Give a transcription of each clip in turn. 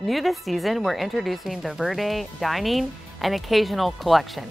New this season, we're introducing the Verde Dining and Occasional Collection.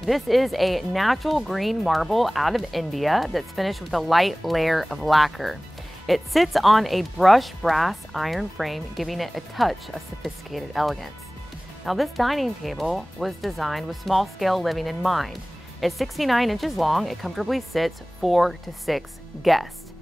This is a natural green marble out of India that's finished with a light layer of lacquer. It sits on a brushed brass iron frame, giving it a touch of sophisticated elegance. Now this dining table was designed with small scale living in mind. At 69 inches long, it comfortably sits four to six guests.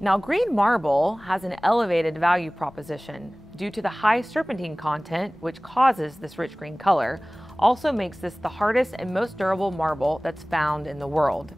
Now green marble has an elevated value proposition due to the high serpentine content, which causes this rich green color, also makes this the hardest and most durable marble that's found in the world.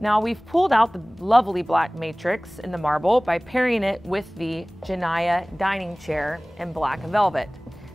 Now we've pulled out the lovely black matrix in the marble by pairing it with the Janaya dining chair in black velvet.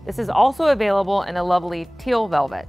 This is also available in a lovely teal velvet.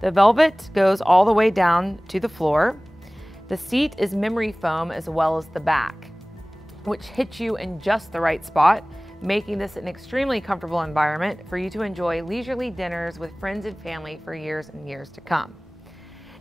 The velvet goes all the way down to the floor. The seat is memory foam as well as the back, which hits you in just the right spot making this an extremely comfortable environment for you to enjoy leisurely dinners with friends and family for years and years to come.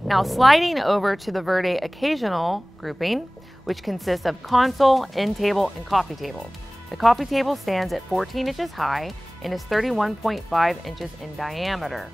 Now sliding over to the Verde Occasional grouping, which consists of console, end table, and coffee table. The coffee table stands at 14 inches high and is 31.5 inches in diameter.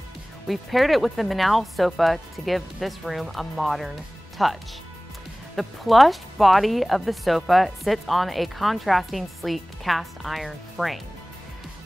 We've paired it with the Manal sofa to give this room a modern touch. The plush body of the sofa sits on a contrasting sleek cast iron frame.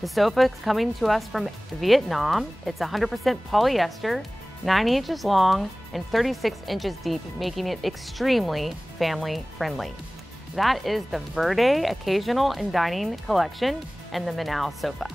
The sofa is coming to us from Vietnam. It's 100% polyester, 90 inches long and 36 inches deep, making it extremely family friendly. That is the Verde Occasional and Dining Collection and the Manal Sofa.